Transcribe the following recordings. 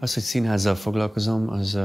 Az, hogy színházzal foglalkozom, az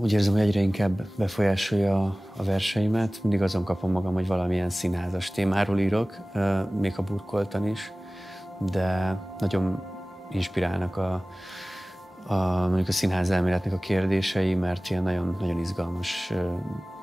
úgy érzem, hogy egyre inkább befolyásolja a verseimet. Mindig azon kapom magam, hogy valamilyen színházas témáról írok, még a burkoltan is, de nagyon inspirálnak a, a, mondjuk a színház elméletnek a kérdései, mert ilyen nagyon, nagyon izgalmas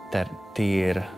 ter, tér,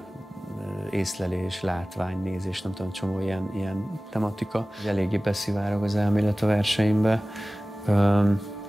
észlelés, látvány, nézés, nem tudom, csomó ilyen, ilyen tematika. Eléggé beszivárog az elmélet a verseimbe,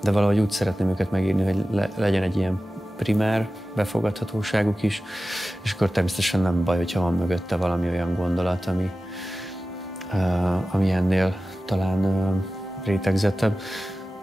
de valahogy úgy szeretném őket megírni, hogy le, legyen egy ilyen primer befogadhatóságuk is, és akkor természetesen nem baj, hogyha van mögötte valami olyan gondolat, ami, ami ennél talán rétegzettebb.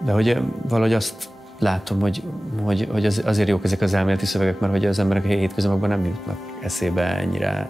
De hogy valahogy azt látom, hogy, hogy, hogy az, azért jók ezek az elméleti szövegek, mert hogy az emberek hétköznapokban nem jutnak eszébe ennyire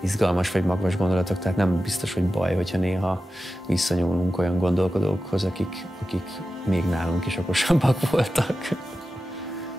izgalmas vagy magvas gondolatok, tehát nem biztos, hogy baj, hogyha néha visszanyúlunk olyan gondolkodókhoz, akik, akik még nálunk is okosabbak voltak.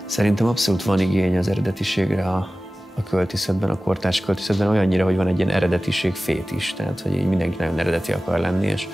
Szerintem abszolút van igény az eredetiségre a, a költészetben, a kortárs költészetben olyannyira, hogy van egy ilyen eredetiség fét is, tehát hogy így mindenki nagyon eredeti akar lenni, és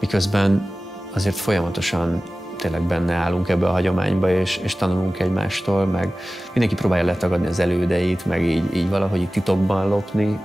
miközben azért folyamatosan tényleg benne állunk ebbe a hagyományba, és, és tanulunk egymástól, meg mindenki próbálja letagadni az elődeit, meg így, így valahogy így titokban lopni,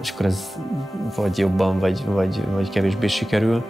és akkor ez vagy jobban, vagy, vagy, vagy kevésbé sikerül.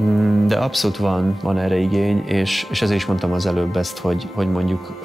Mm, de abszolút van, van erre igény, és, és ezért is mondtam az előbb ezt, hogy, hogy mondjuk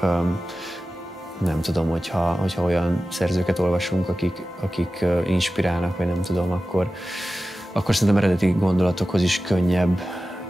nem tudom, hogyha, hogyha olyan szerzőket olvasunk, akik, akik inspirálnak, vagy nem tudom, akkor, akkor szerintem eredeti gondolatokhoz is könnyebb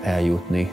eljutni,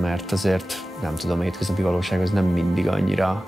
mert azért nem tudom, a hétköznapi valóság az nem mindig annyira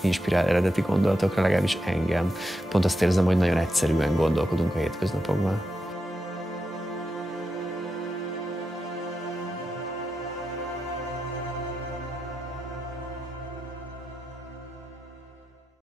inspirál eredeti gondolatokra, legalábbis engem. Pont azt érzem, hogy nagyon egyszerűen gondolkodunk a hétköznapokban.